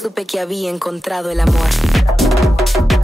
supe que había encontrado el amor.